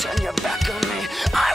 Turn your back on me. I